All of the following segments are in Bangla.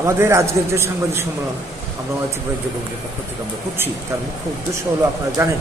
আমাদের আজকের যে সাংবাদিক সম্মেলন আমরা ত্রিপুরা রাজ্য কমিটির পক্ষ থেকে আমরা করছি তার মুখ্য উদ্দেশ্য হলো আপনারা জানেন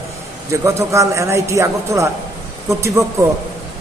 যে গতকাল এনআইটি আগরতলা কর্তৃপক্ষ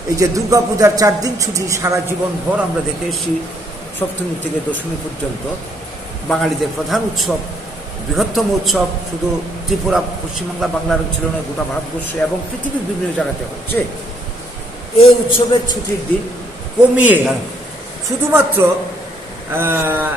এই যে দুর্গাপূজার চার দিন ছুটি সারা জীবন ভর আমরা দেখে এসেছি সপ্তমী থেকে দশমী পর্যন্ত বাঙালিদের প্রধান উৎসব বৃহত্তম উৎসব শুধু ত্রিপুরা পশ্চিমবাংলা বাংলার অঞ্চলে নয় গোটা ভারতবর্ষে এবং পৃথিবীর বিভিন্ন জায়গাতে হচ্ছে। এই উৎসবের ছুটির দিন কমিয়ে শুধুমাত্র আহ,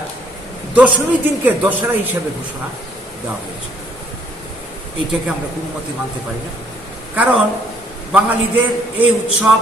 দশমী দিনকে দশরা হিসাবে ঘোষণা দেওয়া হয়েছে। এইটাকে আমরা কোনো মতে মানতে পারি না। কারণ বাঙালিদের এই উৎসব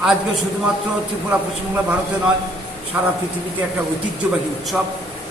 আজকে শুধুমাত্র ত্রিপুরা পশ্চিমবাংলা ভারতে নয়, সারা পৃথিবীতে একটা ঐতিহ্যবাহী উৎসব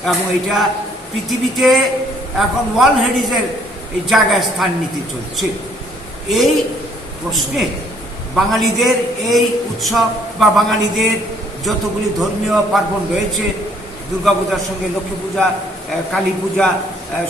এবং এটা পৃথিবীতে এখন ওয়ার্ল্ড হেরিটেজের এই জায়গায় স্থান নিতে চলছে। এই প্রশ্নে বাঙালিদের এই উৎসব বা বাঙালিদের যতগুলি ধর্মীয় পার্বণ রয়েছে দুর্গাপূজার সঙ্গে লক্ষ্মী পূজা কালী পূজা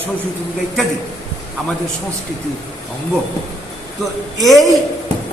সরস্বতী পূজা ইত্যাদি আমাদের সংস্কৃতির অঙ্গ। তো এই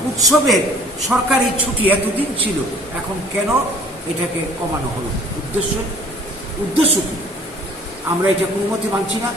উৎসবের সরকারি ছুটি এতদিন ছিল, এখন কেন এটাকে কমানো হলো? উদ্দেশ্য? উদ্দেশ্য কি? আমরা এটা কোনো মতে মানছি না।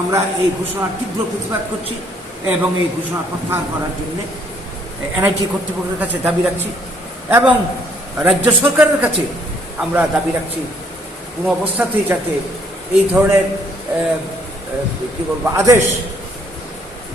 আমরা এই ঘোষণার তীব্র প্রতিবাদ করছি এবং এই ঘোষণা প্রত্যাহার করার জন্য এনআইটি কর্তৃপক্ষের কাছে দাবি রাখছি এবং রাজ্য সরকারের কাছে আমরা দাবি রাখছি কোনো অবস্থাতেই যাতে এই ধরনের কি বলব, আদেশ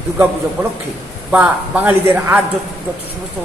দুর্গাপুজো উপলক্ষে বা বাঙালিদের আর যত যত সমস্ত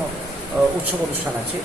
উৎসব অনুষ্ঠান আছে,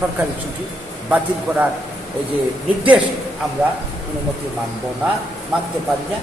সরকারি ছুটি বাতিল করার এই যে নির্দেশ আমরা কোনো মতে মানব না, মানতে পারি না।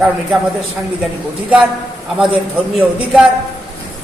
কারণ এটা আমাদের সাংবিধানিক অধিকার, আমাদের ধর্মীয় অধিকার।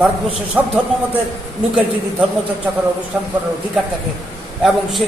ভারতবর্ষের সব ধর্মমতের লোকের যদি ধর্মচর্চা করার, অনুষ্ঠান করার অধিকার থাকে এবং সে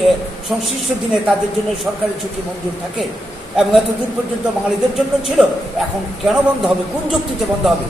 সংশ্লিষ্ট দিনে তাদের জন্য সরকারি ছুটি মঞ্জুর থাকে। এবং এতদিন পর্যন্ত বাঙালিদের জন্য ছিল। এখন কেন বন্ধ হবে? কোন যুক্তিতে বন্ধ হবে?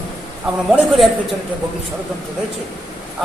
আমরা মনে করি এর পেছনে একটা গভীর ষড়যন্ত্র রয়েছে।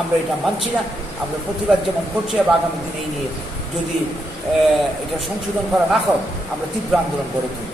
আমরা এটা মানছি না। আমরা প্রতিবাদ যেমন করছি, এবং আগামী দিনে এই নিয়ে যদি এটা সংশোধন করা না হয়, আমরা তীব্র আন্দোলন করে তুলব।